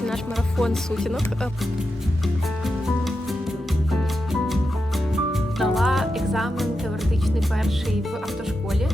нарешті наш марафон сутінок. Дала екзамен теоретичний перший в автошколі.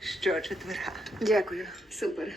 Що четверга? Дякую, супер.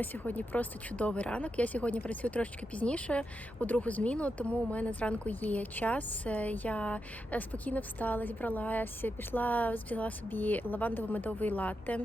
Мене сьогодні просто чудовий ранок. Я сьогодні працюю трошечки пізніше у другу зміну, тому у мене зранку є час. Е, Я е, спокійно встала, зібралася, пішла, взяла собі лавандово-медовий латте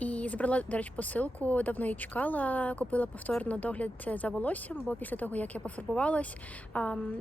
і забрала, до речі, посилку. Давно її чекала. Купила повторно догляд за волоссям, бо після того як я пофарбувалась,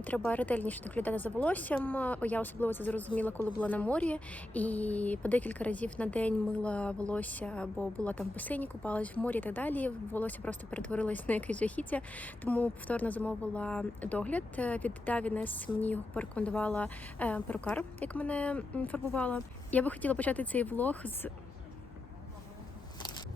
треба ретельніше доглядати за волоссям. Е, Я особливо це зрозуміла, коли була на морі, і по декілька разів на день мила волосся, бо була там в басейні, купалась в морі і так далі. Волосся просто перетворилось на якесь жахіття. Тому повторно замовила догляд. Е, Від Davines мені його порекомендувала е, перукар, як мене фарбувала. Я би хотіла почати цей влог з.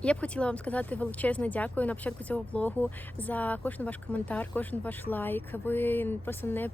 Я б хотіла вам сказати величезне дякую на початку цього влогу за кожен ваш коментар, кожен ваш лайк. Ви просто не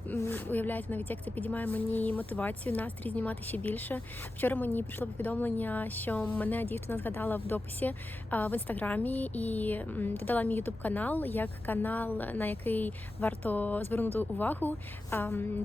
уявляєте навіть, як це підіймає мені мотивацію, настрій знімати ще більше. Вчора мені прийшло повідомлення, що мене дівчина згадала в дописі в інстаграмі і додала мій ютуб канал як канал, на який варто звернути увагу.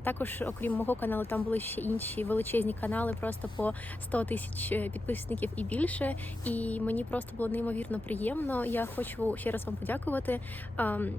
Також, окрім мого каналу, там були ще інші величезні канали, просто по 100 тисяч підписників і більше. І мені просто було неймовірно приємно. Я хочу ще раз вам подякувати.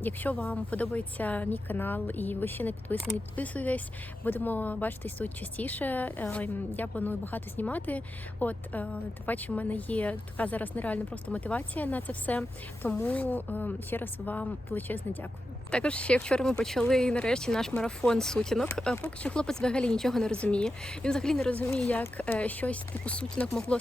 Якщо вам подобається мій канал і ви ще не підписані, підписуйтесь. Будемо бачитись тут частіше. Е, Я планую багато знімати. От е, тим паче, в мене є така зараз нереальна просто мотивація на це все. Тому е, ще раз вам величезне дякую. Також ще вчора ми почали нарешті наш марафон сутінок. Е, Поки що хлопець взагалі нічого не розуміє. Він взагалі не розуміє, як е, щось типу сутінок могло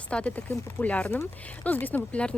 стати таким популярним. Ну, звісно, популярним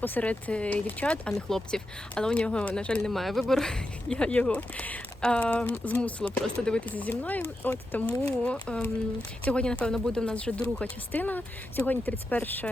посеред е, дівчат, а не хлопців. Але у нього, на жаль, немає вибору. Я його е, змусила просто дивитися зі мною. От тому ем, сьогодні, напевно, буде у нас вже друга частина. Сьогодні 31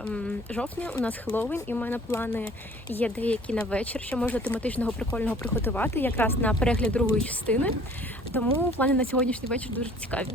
ем, жовтня. У нас Хеллоуін, і в мене плани є деякі на вечір, що можна тематичного прикольного приготувати, якраз на перегляд другої частини. Тому плани на сьогоднішній вечір дуже цікаві.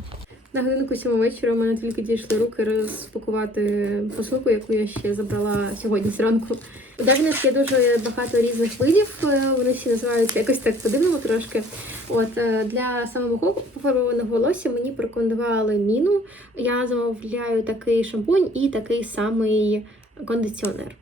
На годинку сьому вечора у мене тільки дійшли руки розпакувати посилку, яку я ще забрала сьогодні зранку. У Давінес є дуже багато різних видів. е, Вони всі називаються якось так по-дивному трошки. От е, для самого пофарбованого волосся мені порекомендували міну. Я замовляю такий шампунь і такий самий кондиціонер.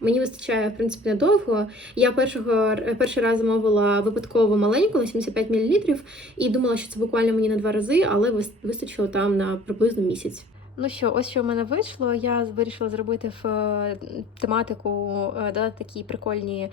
Мені вистачає, в принципі, недовго. Я першого перший раз замовила випадково маленьку на 75 мл і думала, що це буквально мені на два рази, але вис- вистачило там на приблизно місяць. Ну що, ось що в мене вийшло. Я вирішила зробити в е, тематику е, додати такі прикольні е,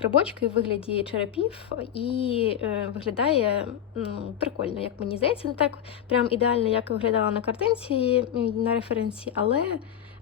грибочки в вигляді черепів, і е, виглядає ну, прикольно, як мені здається. Не так прям ідеально, як виглядала на картинці на референсі, але,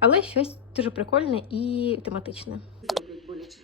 але щось дуже прикольне і тематичне. Зроблять боляче.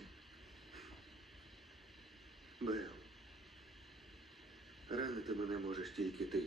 Бел, ранити мене можеш тільки ти.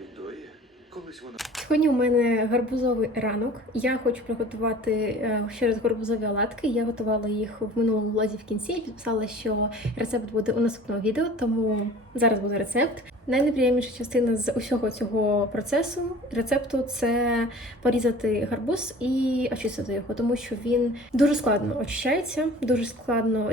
Вікторія, колись вона. Сьогодні у мене гарбузовий ранок. Я хочу приготувати е, ще раз гарбузові оладки. Я готувала їх в минулому влозі в кінці і підписала, що рецепт буде у наступному відео, тому зараз буде рецепт. Найнеприємніша частина з усього цього процесу рецепту це порізати гарбуз і очистити його, тому що він дуже складно очищається, дуже складно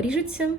ріжеться,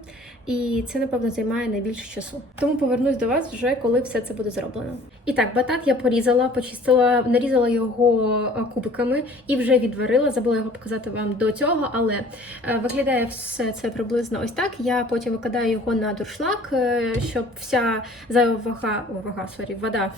і це напевно займає найбільше часу. Тому повернусь до вас вже коли все це буде зроблено. І так, батат я порізала, почистила, нарізала його е, кубиками і вже відварила. Забула його показати вам до цього, але е, виглядає все це приблизно ось так. Я потім викладаю його на дуршлаг, е, щоб вся вага, о, вага, сорі, вода.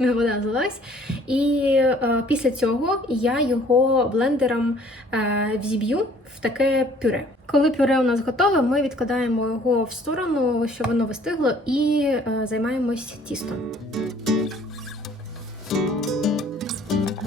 Вода злилась, і е, після цього я його блендером е, взіб'ю в таке пюре. Коли пюре у нас готове, ми відкладаємо його в сторону, щоб воно вистигло, і е, займаємось тістом.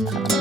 Thank you.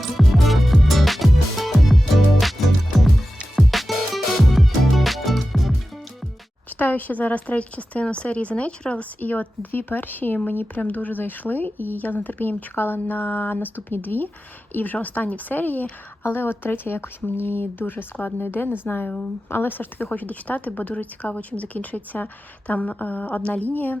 Ще зараз третю частину серії The Naturals, і от дві перші мені прям дуже зайшли, і я з нетерпінням чекала на наступні дві, і вже останні в серії. Але от третя якось мені дуже складно йде, не знаю. Але все ж таки хочу дочитати, бо дуже цікаво, чим закінчується там е, одна лінія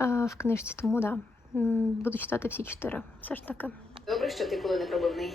е, в книжці. Тому да, буду читати всі чотири. Все ж таки. Добре, що ти коли не пробивний.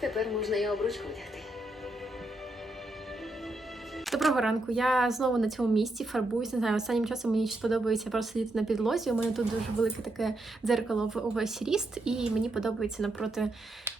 Тепер можна і обручку вдягти. Доброго ранку. Я знову на цьому місці фарбуюсь. Не знаю, останнім часом мені сподобається просто сидіти на підлозі. У мене тут дуже велике таке дзеркало в увесь ріст, і мені подобається напроти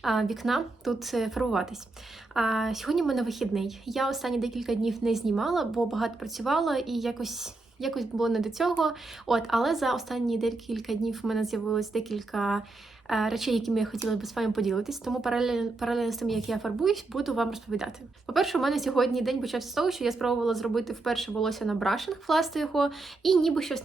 а, вікна тут е, фарбуватись. А сьогодні в мене вихідний. Я останні декілька днів не знімала, бо багато працювала і якось. Якось було не до цього. От, але за останні декілька днів в мене з'явилось декілька речей, якими я хотіла би з вами поділитись. Тому паралельно, паралельно з тим, як я фарбуюсь, буду вам розповідати. По-перше, у мене сьогодні день почався з того, що я спробувала зробити вперше волосся на брашинг, вкласти його, і ніби щось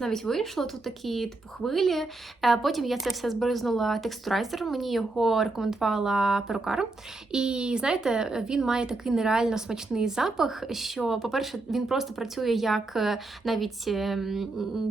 навіть вийшло. Тут такі типу хвилі. Е, потім я це все збризнула текстурайзером. Мені його рекомендувала перукар. І знаєте, він має такий нереально смачний запах. Що, по-перше, він просто працює як е, навіть е,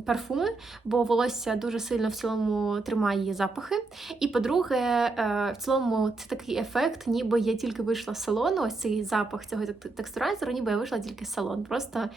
парфуми, бо волосся дуже сильно в цілому тримає запахи. І по-друге, е, в цілому це такий ефект, ніби я тільки вийшла з салону. Ось цей запах цього текстурайзеру, ніби я вийшла тільки з салону. Просто,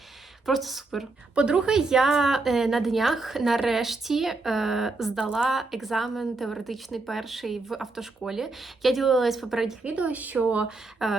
просто супер. По-друге, я е, на днях нарешті е, здала екзамен теоретичний перший в автошколі. Я ділилась в попередніх відео, що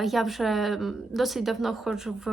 я вже досить давно ходжу в,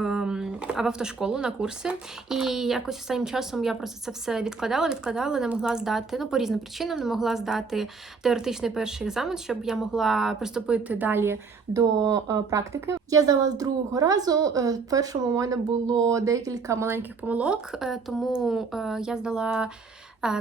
в автошколу на курси, і якось останнім часом я просто це все відкладала, відкладала, не могла здати. Ну, по різним причинам не могла здати теоретичний перший екзамен, щоб я могла приступити далі до е, практики. Я здала з другого разу. Е, в першому у мене було декілька маленьких помилок, е, тому я здала.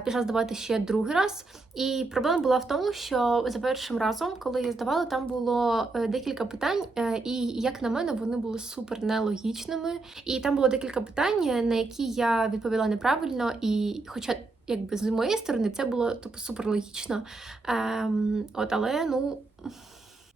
Пішла здавати ще другий раз, і проблема була в тому, що за першим разом, коли я здавала, там було декілька питань, і як на мене, вони були супер нелогічними. І там було декілька питань, на які я відповіла неправильно, і хоча. Якби з моєї сторони це було типу супер логічно. Ем, от, але ну.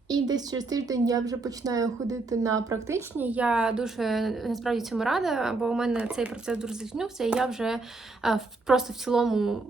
І десь через тиждень я вже починаю ходити на практичні. Я дуже насправді цьому рада, бо у мене цей процес дуже затягнувся, і я вже е, просто в цілому.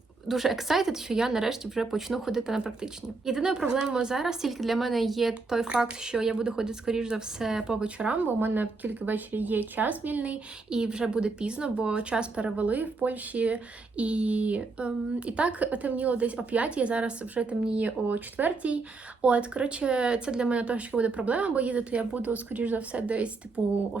Дуже excited, що я нарешті вже почну ходити на практичні. Єдиною проблемою зараз тільки для мене є той факт, що я буду ходити скоріш за все по вечорам, бо у мене тільки ввечері є час вільний і вже буде пізно, бо час перевели в Польщі. І, ем, і так темніло десь о п'ятій, зараз вже темніє о четвертій. От, коротше, це для мене трошки буде проблема, бо їздити я буду, скоріш за все, десь типу о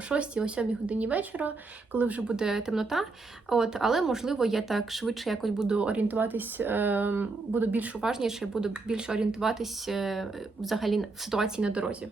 6 о 7 годині вечора, коли вже буде темнота. От, але можливо, я так швидше якось буду орієнтуватись, е, буду більш уважніше, буду більше орієнтуватись е, взагалі в ситуації на дорозі.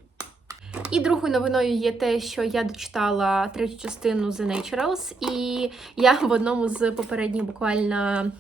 І другою новиною є те, що я дочитала третю частину The Naturals, і я в одному з попередніх буквально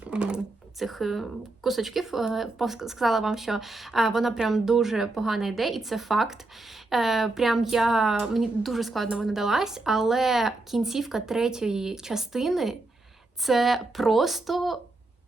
цих е, кусочків сказала вам, що вона прям дуже погана йде, і це факт. Прям я мені дуже складно вона далась, але кінцівка третьої частини це просто.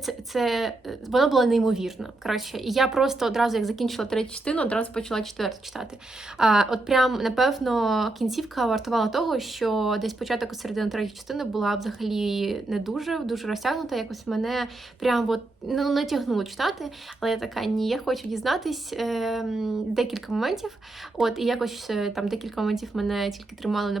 Це, це е, вона була неймовірна. Коротше, і я просто одразу, як закінчила третю частину, одразу почала четверту читати. А, от прям, напевно, кінцівка вартувала того, що десь початок і середина третьої частини була взагалі не дуже, дуже розтягнута. Якось мене прям от, ну, не тягнуло читати. Але я така, ні, я хочу дізнатись е, декілька моментів. От, і якось е, там декілька моментів мене тільки тримали на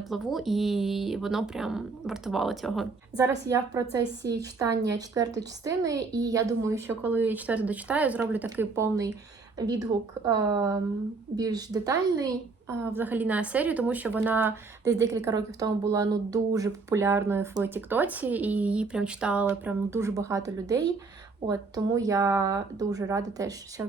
плаву, і воно прям вартувало цього. Зараз я в процесі читання четвертої частини, і я думаю, що коли четверту дочитаю, зроблю такий повний відгук ем, більш детальний е, взагалі на серію, тому що вона десь декілька років тому була ну дуже популярною в Тіктоці, і її прям читали прям дуже багато людей. От тому я дуже рада теж, що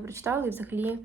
прочитала, і взагалі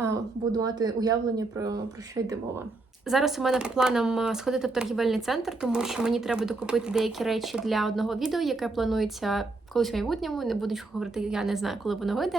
е, буду мати уявлення про, про що йде мова. Зараз у мене по планам е, сходити в торгівельний центр, тому що мені треба докупити деякі речі для одного відео, яке планується колись в майбутньому, не буду говорити, я не знаю, коли воно вийде.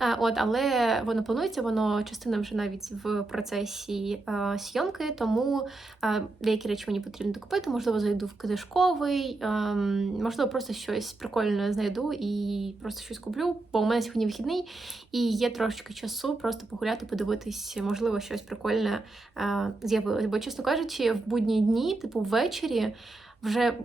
Е, От, але воно планується, воно частина вже навіть в процесі е, зйомки, тому е, деякі речі мені потрібно докупити. Можливо, зайду в книжковий, ем, можливо, просто щось прикольне знайду і просто щось куплю, бо у мене сьогодні вихідний і є трошечки часу просто погуляти, подивитись, можливо, щось прикольне е, з'явилось. Бо, чесно кажучи, в будні дні, типу ввечері, вже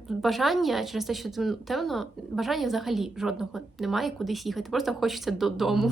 бажання через те, що темно, бажання взагалі жодного немає кудись їхати. Просто хочеться додому.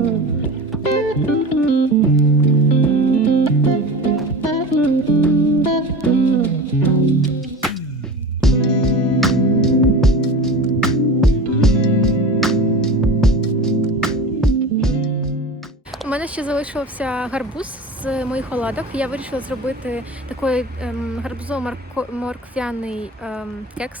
Ще гарбуз з моїх оладок. Я вирішила зробити такий ем, гарбузово-морквяний ем, кекс.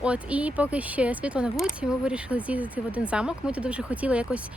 От і поки ще світло на вулиці, ми вирішили з'їздити в один замок. Ми туди вже хотіли якось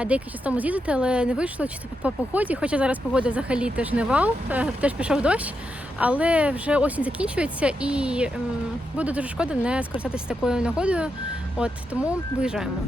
е, деякий час тому з'їздити, але не вийшло чи по, по погоді. Хоча зараз погода взагалі теж не вал, е, теж пішов дощ, але вже осінь закінчується і ем, буде дуже шкода не скористатися такою нагодою. От тому виїжджаємо.